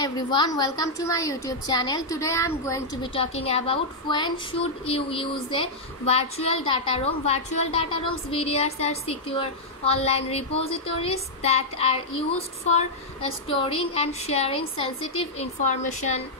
Everyone, welcome to my YouTube channel. Today I am going to be talking about when should you use a virtual data room. Virtual data rooms VDRs are secure online repositories that are used for storing and sharing sensitive information.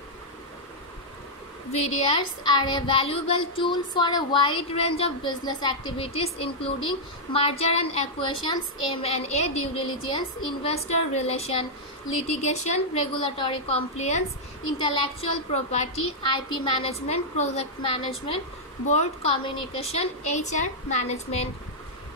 VDRs are a valuable tool for a wide range of business activities including merger and acquisitions, M&A, due diligence, investor relation, litigation, regulatory compliance, intellectual property, IP management, project management, board communication, HR management.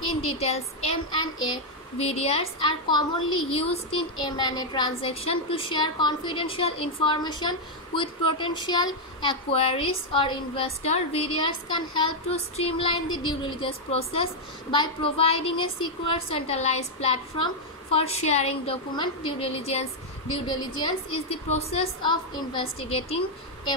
In details, M&A VDRs are commonly used in M&A transaction to share confidential information with potential acquirers or investors. VDRs can help to streamline the due diligence process by providing a secure centralized platform for sharing document due diligence. Due diligence is the process of investigating a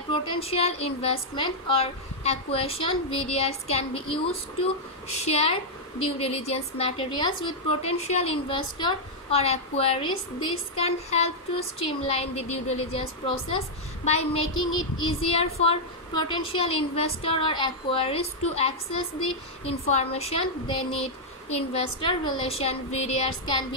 potential investment or acquisition. VDRs can be used to share due diligence materials with potential investor or acquirers. This can help to streamline the due diligence process by making it easier for potential investor or acquirers to access the information they need. Investor relation VDRs can be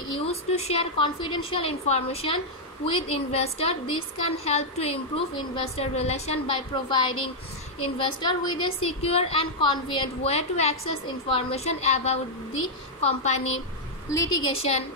used to share confidential information with investor. This can help to improve investor relation by providing investor with a secure and convenient way to access information about the company. Litigation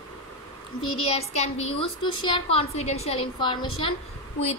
VDRs can be used to share confidential information with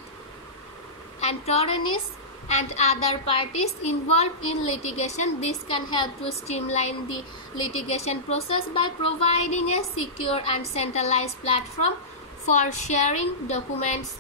attorneys and other parties involved in litigation. This can help to streamline the litigation process by providing a secure and centralized platform for sharing documents.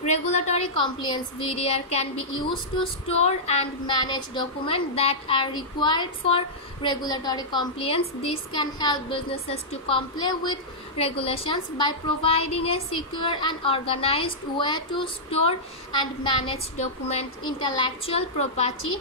Regulatory compliance VDR can be used to store and manage documents that are required for regulatory compliance. This can help businesses to comply with regulations by providing a secure and organized way to store and manage documents. Intellectual property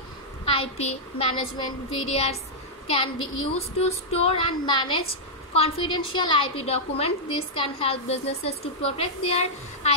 IP management VDRs can be used to store and manage confidential IP document. This can help businesses to protect their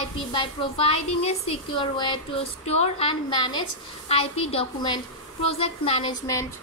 IP by providing a secure way to store and manage IP document. Project management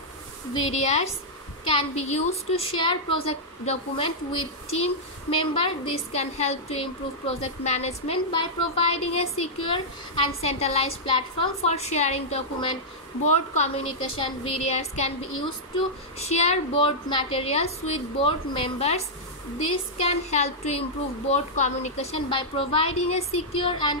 VDRs can be used to share project document with team member. This can help to improve project management by providing a secure and centralized platform for sharing document. Board communication VDRs can be used to share board materials with board members. This can help to improve board communication by providing a secure and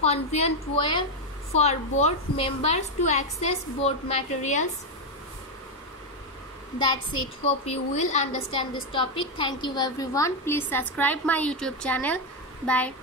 convenient way for board members to access board materials that's it. Hope you will understand this topic. Thank you everyone. Please subscribe my youtube channel. Bye